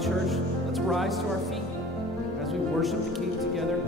church, let's rise to our feet as we worship the King together.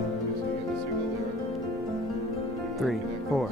Three, four.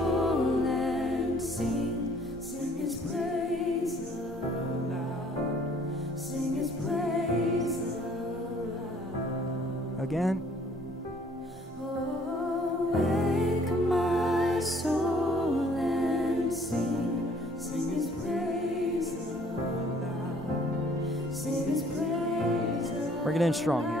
and strong here.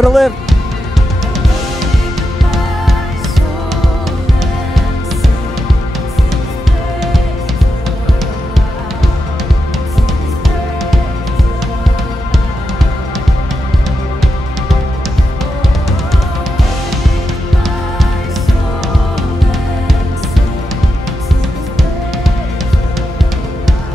it to live.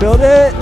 Build it.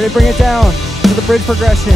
ready to bring it down to the bridge progression.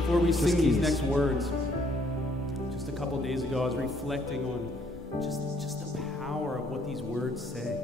Before we sing these next words, just a couple days ago, I was reflecting on just just the power of what these words say,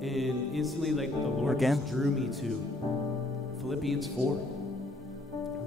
and instantly, like the Lord Again? just drew me to Philippians four.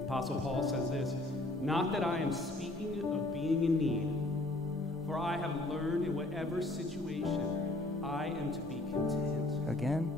Apostle Paul says this: "Not that I am speaking of being in need, for I have learned in whatever situation I am to be content." Again.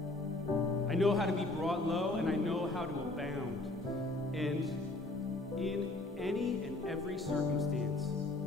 I know how to be brought low and I know how to abound. And in any and every circumstance,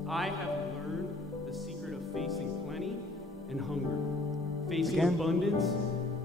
I have learned the secret of facing plenty and hunger, facing Again. abundance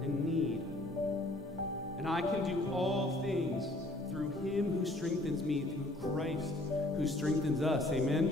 and need. And I can do all things through him who strengthens me, through Christ who strengthens us. Amen.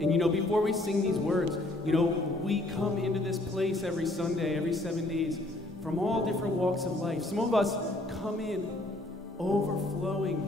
And you know, before we sing these words, you know, we come into this place every Sunday, every seven days, from all different walks of life. Some of us come in overflowing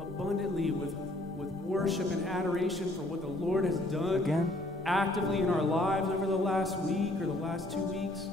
abundantly with, with worship and adoration for what the Lord has done Again. actively in our lives over the last week or the last two weeks.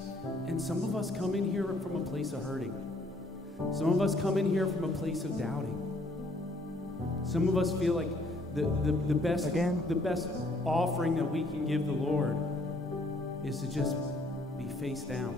And some of us come in here from a place of hurting. Some of us come in here from a place of doubting. Some of us feel like the, the, the best Again. the best offering that we can give the Lord is to just be face down.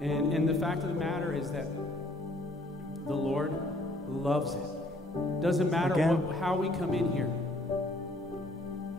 And and the fact of the matter is that the Lord loves it. Doesn't matter what, how we come in here.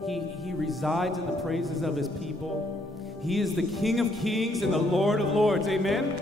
He, he resides in the praises of his people. He is the King of kings and the Lord of lords. Amen?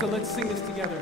So let's sing this together.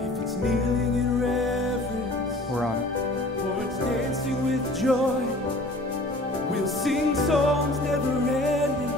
If it's kneeling in reverence, We're on it. or it's dancing with joy, we'll sing songs never ending.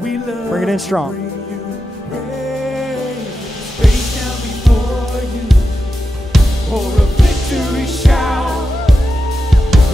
We love Bring it in strong. bring you praise. Face down before you, for a victory shout.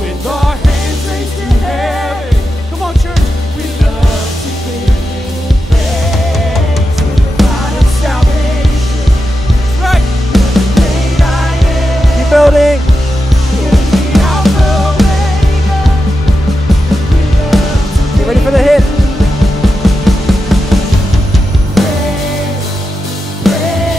With our hands raised to heaven.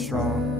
strong.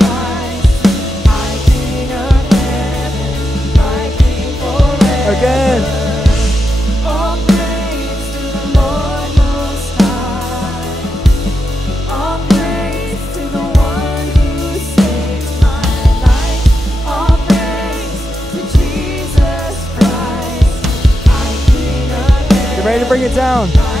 bring it down.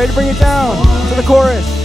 ready to bring it down to the chorus.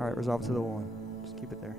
All right, resolve to the one. Just keep it there.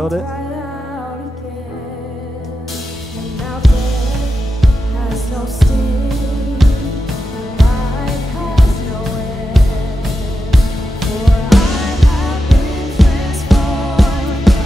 build it.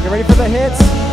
Get ready for the hits.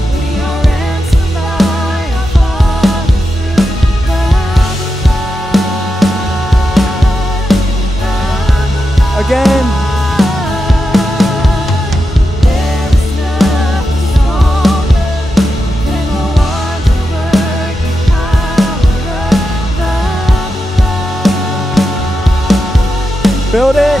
Build it.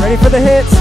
Ready for the hits.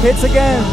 hits again.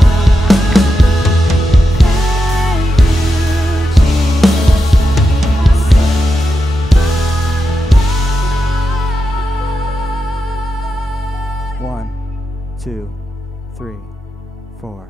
One, two, three, four.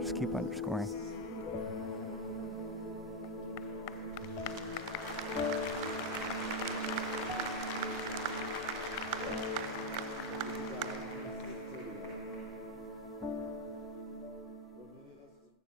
Just keep underscoring.